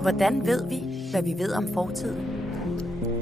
Hvordan ved vi, hvad vi ved om fortiden?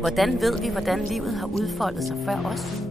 Hvordan ved vi, hvordan livet har udfoldet sig før os?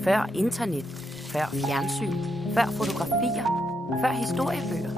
Før internet, før fjernsyn, før fotografier, før historiebøger.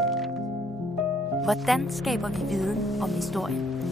Hvordan skaber vi viden om historien?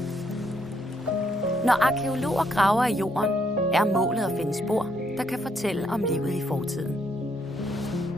Når arkeologer graver i jorden, er målet at finde spor, der kan fortælle om livet i fortiden.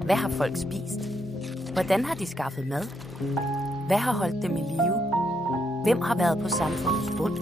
Hvad har folk spist? Hvordan har de skaffet mad? Hvad har holdt dem i live? Hvem har været på samfundets bund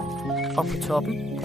og på toppen?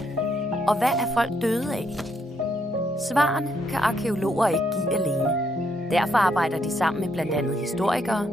Og hvad er folk døde af? Svarene kan arkeologer ikke give alene. Derfor arbejder de sammen med blandt andet historikere,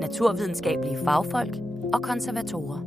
naturvidenskabelige fagfolk og konservatorer.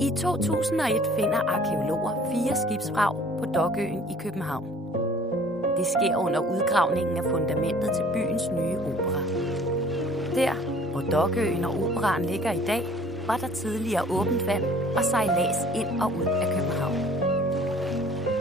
I 2001 finder arkeologer fire skibsvrag på Dokøen i København. Det sker under udgravningen af fundamentet til byens nye opera. Der, hvor Dokøen og operaen ligger i dag, var der tidligere åbent vand og sejlads ind og ud af København.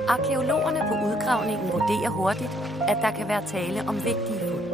Arkeologerne på udgravningen vurderer hurtigt, at der kan være tale om vigtige fund.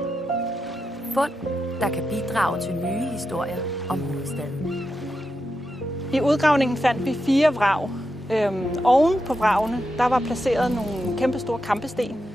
Fund, der kan bidrage til nye historier om hovedstaden. I udgravningen fandt vi fire vrag. Øhm, oven på vragene, der var placeret nogle kæmpe store kampesten.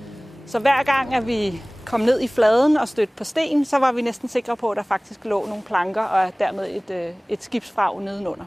Så hver gang, at vi kom ned i fladen og stødte på sten, så var vi næsten sikre på, at der faktisk lå nogle planker og dermed et, øh, et skibsfrag nedenunder.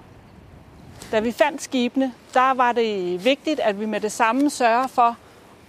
Da vi fandt skibene, der var det vigtigt, at vi med det samme sørger for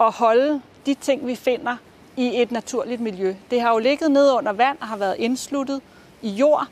at holde de ting, vi finder, i et naturligt miljø. Det har jo ligget ned under vand og har været indsluttet i jord,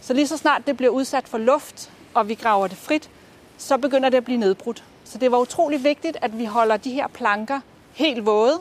så lige så snart det bliver udsat for luft, og vi graver det frit, så begynder det at blive nedbrudt. Så det var utrolig vigtigt, at vi holder de her planker helt våde.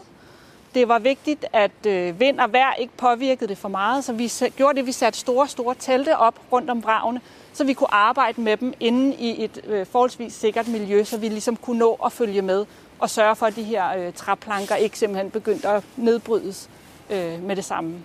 Det var vigtigt, at øh, vind og vejr ikke påvirkede det for meget, så vi gjorde det, vi satte store, store telte op rundt om bravene, så vi kunne arbejde med dem inde i et øh, forholdsvis sikkert miljø, så vi ligesom kunne nå at følge med og sørge for, at de her øh, træplanker ikke simpelthen begyndte at nedbrydes øh, med det samme.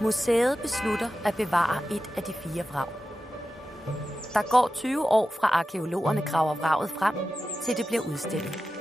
Museet beslutter at bevare et af de fire vrag. Der går 20 år fra arkeologerne graver vraget frem, til det bliver udstillet.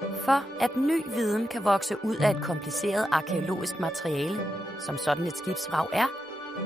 For at ny viden kan vokse ud af et kompliceret arkeologisk materiale, som sådan et skibsvrag er,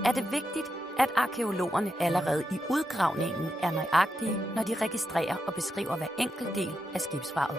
er det vigtigt, at arkeologerne allerede i udgravningen er nøjagtige, når de registrerer og beskriver hver enkelt del af skibsvraget.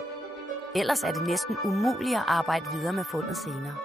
Ellers er det næsten umuligt at arbejde videre med fundet senere.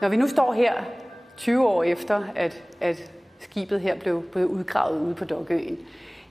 Når vi nu står her 20 år efter, at, at skibet her blev, blev udgravet ude på Dokøen,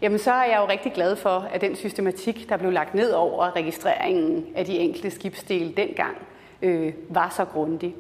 jamen så er jeg jo rigtig glad for, at den systematik, der blev lagt ned over registreringen af de enkelte skibsdele dengang, øh, var så grundig.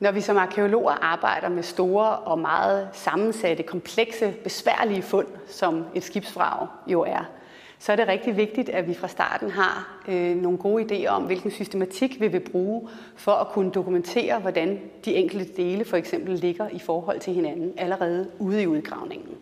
Når vi som arkeologer arbejder med store og meget sammensatte, komplekse, besværlige fund, som et skibsvrag jo er, så er det rigtig vigtigt, at vi fra starten har øh, nogle gode idéer om, hvilken systematik vi vil bruge for at kunne dokumentere, hvordan de enkelte dele for eksempel ligger i forhold til hinanden allerede ude i udgravningen.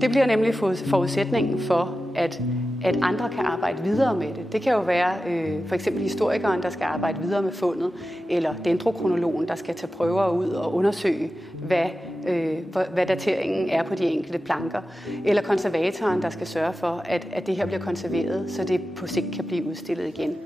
Det bliver nemlig forudsætningen for, at, at andre kan arbejde videre med det. Det kan jo være øh, for eksempel historikeren, der skal arbejde videre med fundet, eller dendrokronologen, der skal tage prøver ud og undersøge, hvad, øh, hvad dateringen er på de enkelte planker, eller konservatoren, der skal sørge for, at, at det her bliver konserveret, så det på sigt kan blive udstillet igen.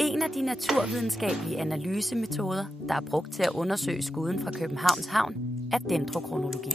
En af de naturvidenskabelige analysemetoder, der er brugt til at undersøge skuden fra Københavns Havn, er dendrokronologi.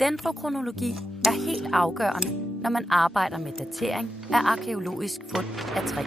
Dendrokronologi er helt afgørende, når man arbejder med datering af arkeologisk fund af træ.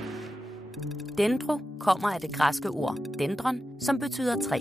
Dendro kommer af det græske ord dendron, som betyder træ.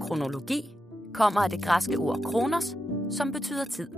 Kronologi kommer af det græske ord kronos, som betyder tid.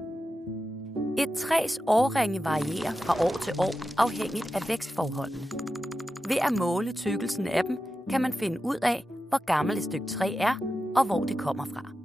Et træs årringe varierer fra år til år afhængigt af vækstforholdene. Ved at måle tykkelsen af dem, kan man finde ud af, hvor gammelt et stykke træ er, og hvor det kommer fra.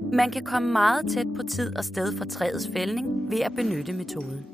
Man kan komme meget tæt på tid og sted for træets fældning ved at benytte metoden.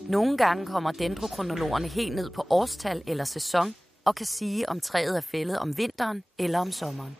Nogle gange kommer dendrokronologerne helt ned på årstal eller sæson og kan sige, om træet er fældet om vinteren eller om sommeren.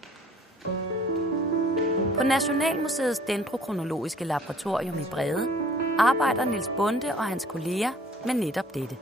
På Nationalmuseets dendrokronologiske laboratorium i Brede arbejder Niels Bunde og hans kolleger med netop dette.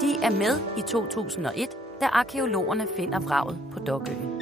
De er med i 2001, da arkeologerne finder vraget på Dokøen.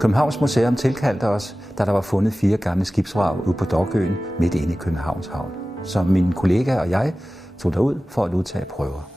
Københavns Museum tilkaldte os, da der var fundet fire gamle skibsvrag ude på Dokøen midt inde i Københavns Havn. Så min kollega og jeg tog derud for at udtage prøver.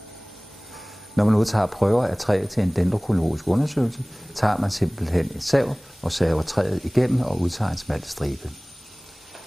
Når man udtager prøver af træet til en dendrokronologisk undersøgelse, tager man simpelthen et sav og saver træet igennem og udtager en smal stribe.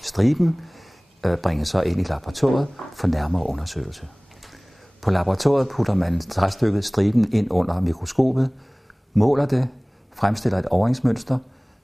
Striben øh, bringes så ind i laboratoriet for nærmere undersøgelse. På laboratoriet putter man træstykket striben ind under mikroskopet, måler det, fremstiller et overringsmønster,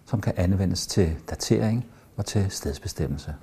som kan anvendes til datering og til stedsbestemmelse.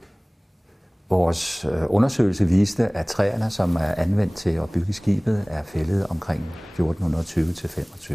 Vores øh, undersøgelse viste, at træerne, som er anvendt til at bygge skibet, er fældet omkring 1420-25.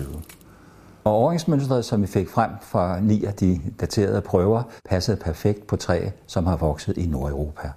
Og overringsmønstret, som vi fik frem fra ni af de daterede prøver, passede perfekt på træ, som har vokset i Nordeuropa.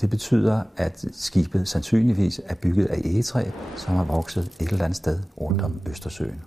Det betyder, at skibet sandsynligvis er bygget af egetræ, som har vokset et eller andet sted rundt om Østersøen.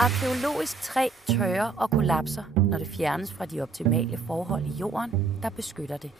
Arkeologisk træ tørrer og kollapser, når det fjernes fra de optimale forhold i jorden, der beskytter det.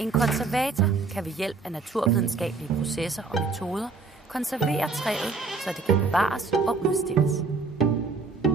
En konservator kan ved hjælp af naturvidenskabelige processer og metoder konservere træet, så det kan bevares og udstilles.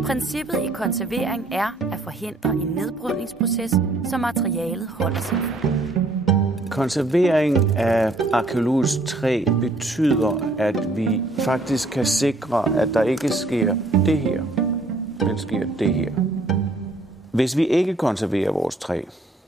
Princippet i konservering er at forhindre en nedbrydningsproces, så materialet holder sig for. Konservering af arkeologisk træ betyder, at vi faktisk kan sikre, at der ikke sker det her, men sker det her. Hvis vi ikke konserverer vores træ,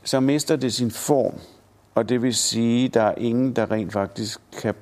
så mister det sin form, og det vil sige, at der er ingen, der rent faktisk kan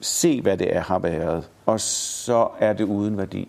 se, hvad det er, har været, og så er det uden værdi.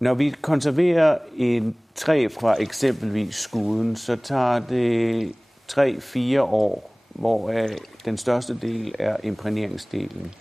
Når vi konserverer en træ fra eksempelvis skuden, så tager det 3-4 år hvor øh, den største del er imprægneringsdelen.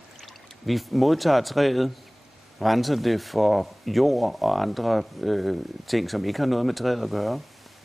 Vi modtager træet, renser det for jord og andre øh, ting, som ikke har noget med træet at gøre,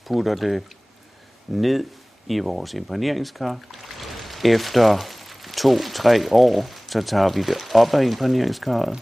putter det ned i vores imprægneringskar. Efter to-tre år, så tager vi det op af imprægneringskarret,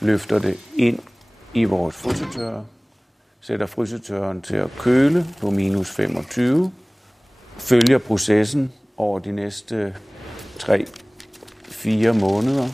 løfter det ind i vores frysetørre, sætter frysetørren til at køle på minus 25, følger processen over de næste 3-4 måneder,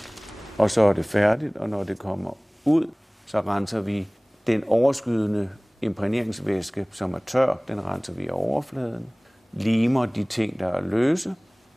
og så er det færdigt, og når det kommer ud, så renser vi den overskydende imprægneringsvæske, som er tør, den renser vi af overfladen, limer de ting, der er løse,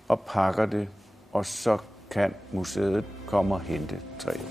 og pakker det, og så kan museet komme og hente træet.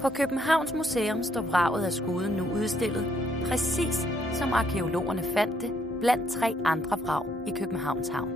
På Københavns Museum står vraget af skuden nu udstillet, præcis som arkeologerne fandt det blandt tre andre vrag i Københavns Havn.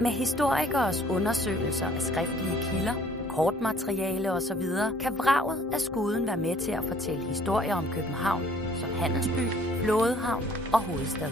Med historikers undersøgelser af skriftlige kilder, kortmateriale osv., kan vraget af skuden være med til at fortælle historier om København som handelsby, flådehavn og hovedstad.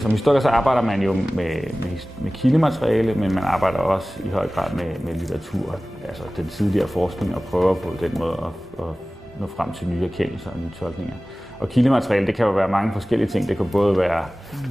Som historiker så arbejder man jo med, med, med kildemateriale, men man arbejder også i høj grad med, med litteratur, altså den tidligere forskning, og prøver på den måde at, at nå frem til nye erkendelser og nye tolkninger. Og kildemateriale, det kan jo være mange forskellige ting. Det kan både være,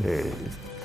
øh,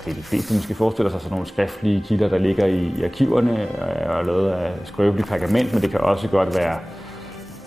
det de fleste måske forestiller sig, sådan nogle skriftlige kilder, der ligger i, i arkiverne øh, og er lavet af skrøbeligt pergament, men det kan også godt være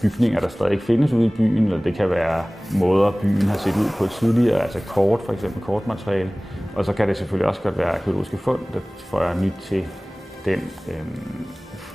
bygninger, der stadig findes ude i byen, eller det kan være måder, byen har set ud på tidligere, altså kort, for eksempel kortmateriale. Og så kan det selvfølgelig også godt være arkeologiske fund, der fører nyt til den øh,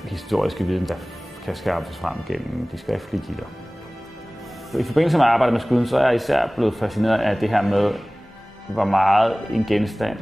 historiske viden, der kan skaffes frem gennem de skriftlige kilder. I forbindelse med at arbejde med skuden, så er jeg især blevet fascineret af det her med, hvor meget en genstand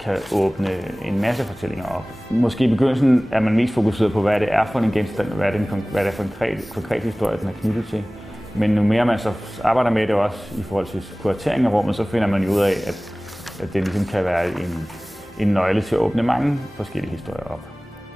kan åbne en masse fortællinger op. Måske i begyndelsen er man mest fokuseret på, hvad det er for en genstand, og hvad er det, en, hvad er det for en konkret, konkret historie, den er knyttet til. Men nu mere man så arbejder med det også i forhold til kuratering af rummet, så finder man jo ud af, at, at det ligesom kan være en, en nøgle til at åbne mange forskellige historier op.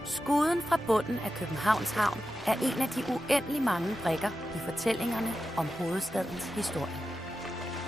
Skuden fra bunden af Københavns Havn er en af de uendelig mange brikker i fortællingerne om hovedstadens historie.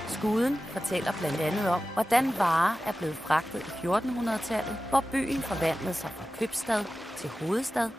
Skuden fortæller blandt andet om, hvordan varer er blevet fragtet i 1400-tallet, hvor byen forvandlede sig fra købstad til hovedstad,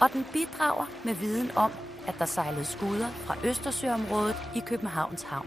og den bidrager med viden om, at der sejlede skuder fra Østersøområdet i Københavns Havn.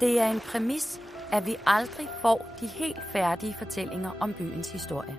Det er en præmis, at vi aldrig får de helt færdige fortællinger om byens historie.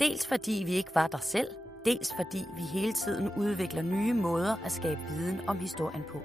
Dels fordi vi ikke var der selv, dels fordi vi hele tiden udvikler nye måder at skabe viden om historien på.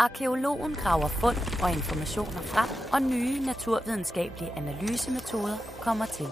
Arkeologen graver fund og informationer frem, og nye naturvidenskabelige analysemetoder kommer til.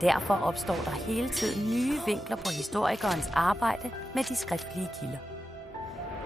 Derfor opstår der hele tiden nye vinkler på historikerens arbejde med de skriftlige kilder.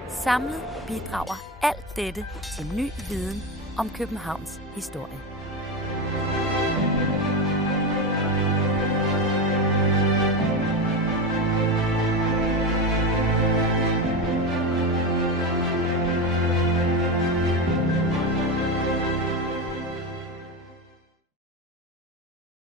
Samlet bidrager alt dette til ny viden om Københavns historie.